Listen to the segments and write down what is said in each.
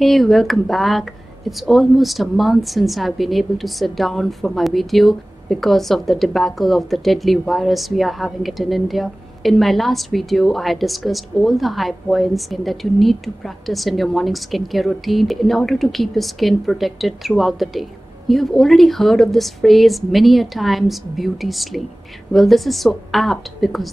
Hey, welcome back. It's almost a month since I've been able to sit down for my video because of the debacle of the deadly virus we are having it in India. In my last video, I discussed all the high points in that you need to practice in your morning skincare routine in order to keep your skin protected throughout the day. You have already heard of this phrase many a times beauty sleep. Well, this is so apt because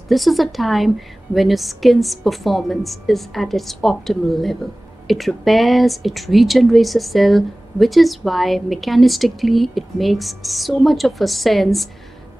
this is a time when your skin's performance is at its optimal level. It repairs, it regenerates a cell, which is why mechanistically it makes so much of a sense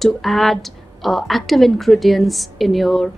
to add uh, active ingredients in your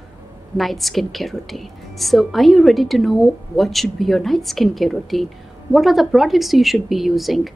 night skincare routine. So, are you ready to know what should be your night skincare routine? What are the products you should be using?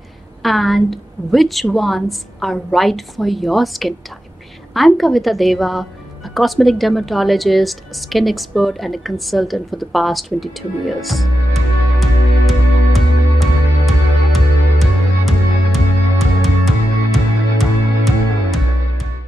and which ones are right for your skin type. I'm Kavita Deva, a cosmetic dermatologist, skin expert, and a consultant for the past 22 years.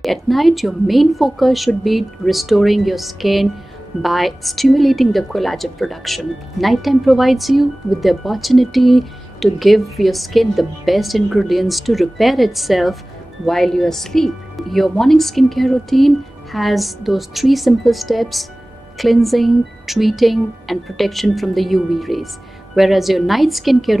At night, your main focus should be restoring your skin by stimulating the collagen production. Nighttime provides you with the opportunity to give your skin the best ingredients to repair itself while you are asleep. Your morning skincare routine has those three simple steps cleansing, treating, and protection from the UV rays. Whereas your night skincare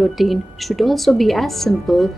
routine should also be as simple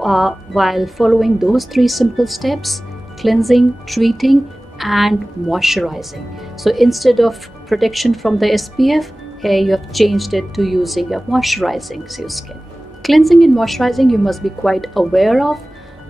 uh, while following those three simple steps cleansing, treating, and moisturizing. So instead of protection from the SPF, here you have changed it to using a moisturizing your skin. Cleansing and moisturizing you must be quite aware of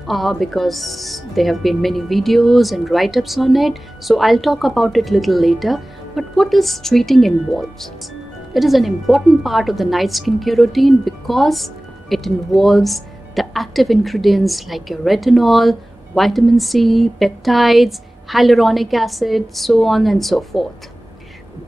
uh, because there have been many videos and write-ups on it. So I'll talk about it little later. But what does treating involves? It is an important part of the night skincare routine because it involves the active ingredients like your retinol, vitamin C, peptides, hyaluronic acid, so on and so forth.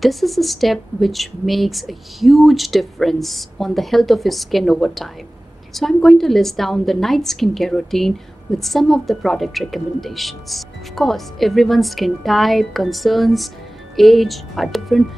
This is a step which makes a huge difference on the health of your skin over time. So I'm going to list down the night skincare routine with some of the product recommendations. Of course, everyone's skin type, concerns, age are different,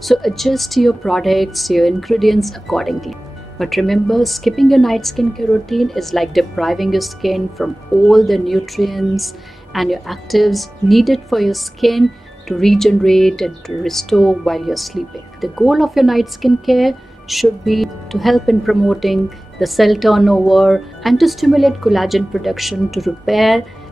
so adjust your products, your ingredients accordingly. But remember, skipping your night skincare routine is like depriving your skin from all the nutrients and your actives needed for your skin to regenerate and to restore while you're sleeping. The goal of your night skincare should be to help in promoting the cell turnover and to stimulate collagen production to repair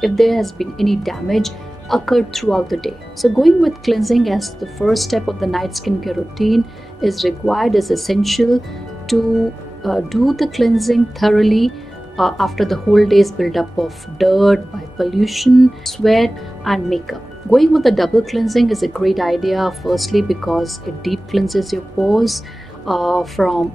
if there has been any damage occurred throughout the day. So going with cleansing as the first step of the night skincare routine is required is essential to uh, do the cleansing thoroughly uh, after the whole day's buildup of dirt by pollution, sweat, and makeup. Going with the double cleansing is a great idea, firstly, because it deep cleanses your pores uh, from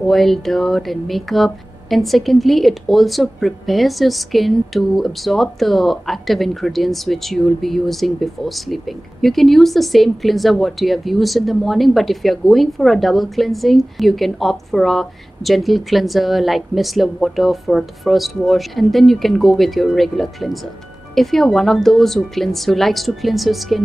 oil, dirt, and makeup. And secondly, it also prepares your skin to absorb the active ingredients which you will be using before sleeping. You can use the same cleanser what you have used in the morning, but if you're going for a double cleansing, you can opt for a gentle cleanser like micellar water for the first wash, and then you can go with your regular cleanser. If you're one of those who cleanse who likes to cleanse your skin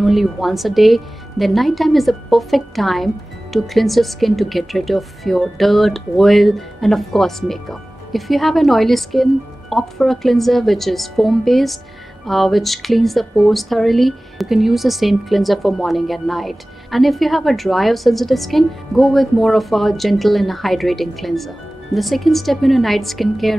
only once a day, then nighttime is the perfect time to cleanse your skin to get rid of your dirt, oil, and of course makeup. If you have an oily skin, opt for a cleanser which is foam based, uh, which cleans the pores thoroughly. You can use the same cleanser for morning and night. And if you have a dry or sensitive skin, go with more of a gentle and a hydrating cleanser. The second step in a night skincare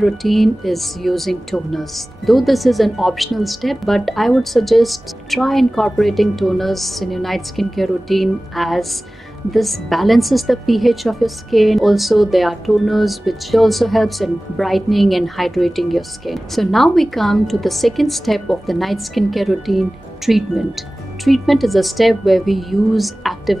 routine is using toners. Though this is an optional step, but I would suggest try incorporating toners in your night skincare routine as this balances the pH of your skin. Also, there are toners which also helps in brightening and hydrating your skin. So now we come to the second step of the night skincare routine, treatment. Treatment is a step where we use active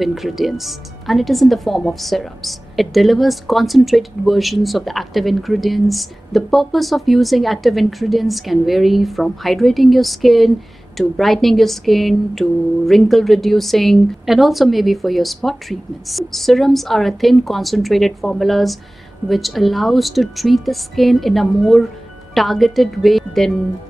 ingredients and it is in the form of serums. It delivers concentrated versions of the active ingredients. The purpose of using active ingredients can vary from hydrating your skin to brightening your skin to wrinkle reducing and also maybe for your spot treatments. Serums are a thin concentrated formulas which allows to treat the skin in a more targeted way than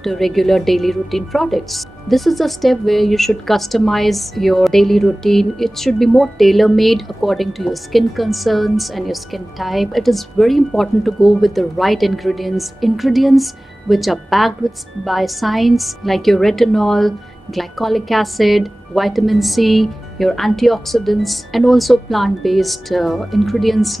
the regular daily routine products. This is a step where you should customize your daily routine. It should be more tailor made according to your skin concerns and your skin type. It is very important to go with the right ingredients. Ingredients which are backed with by science like your retinol, glycolic acid, vitamin C, your antioxidants, and also plant based uh, ingredients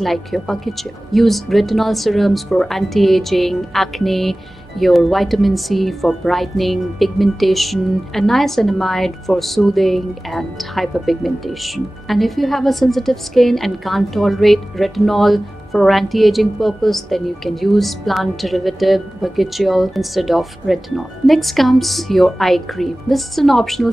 like your pakicha. Use retinol serums for anti aging, acne, your vitamin C for brightening, pigmentation, and niacinamide for soothing and hyperpigmentation. And if you have a sensitive skin and can't tolerate retinol, for anti-aging purpose then you can use plant derivative bakuchiol instead of retinol next comes your eye cream this is an optional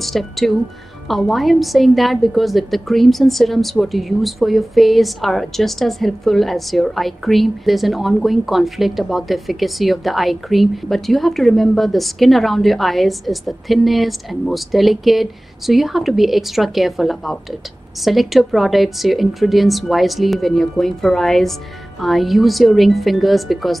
step too uh, why I'm saying that because the, the creams and serums what you use for your face are just as helpful as your eye cream. There's an ongoing conflict about the efficacy of the eye cream, but you have to remember the skin around your eyes is the thinnest and most delicate, so you have to be extra careful about it. Select your products, your ingredients wisely when you're going for eyes. Uh, use your ring fingers because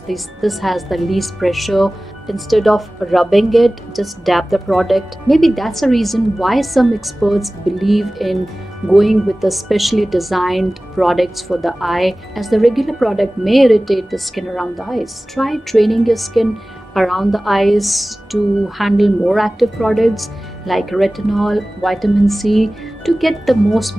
this this has the least pressure instead of rubbing it just dab the product maybe that's a reason why some experts believe in going with the specially designed products for the eye as the regular product may irritate the skin around the eyes try training your skin around the eyes to handle more active products like retinol, vitamin C to get the most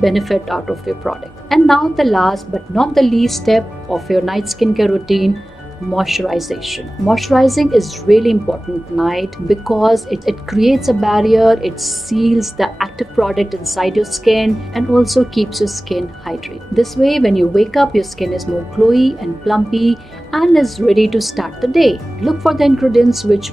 benefit out of your product. And now the last but not the least step of your night skincare routine moisturization. Moisturizing is really important at night because it, it creates a barrier, it seals the active product inside your skin and also keeps your skin hydrated. This way, when you wake up, your skin is more glowy and plumpy and is ready to start the day. Look for the ingredients which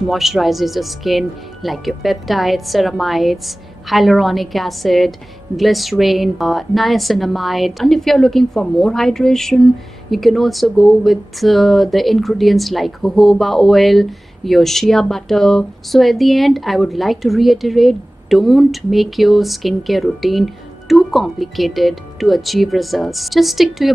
moisturizes your skin like your peptides, ceramides, hyaluronic acid, glycerin, uh, niacinamide. And if you're looking for more hydration, you can also go with uh, the ingredients like jojoba oil, your shea butter. So at the end, I would like to reiterate don't make your skincare routine too complicated to achieve results. Just stick to your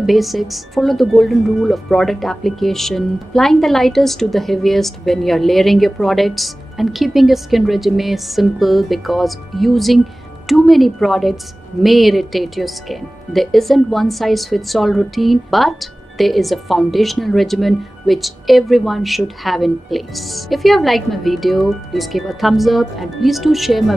basics, follow the golden rule of product application, applying the lightest to the heaviest when you're layering your products, and keeping your skin regime simple because using too many products may irritate your skin. There isn't one size fits all routine, but there is a foundational regimen which everyone should have in place. If you have liked my video, please give a thumbs up and please do share my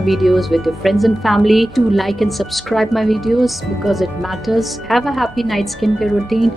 videos with your friends and family. Do like and subscribe my videos because it matters. Have a happy night skincare routine.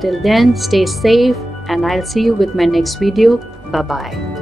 Till then, stay safe and I'll see you with my next video. Bye bye.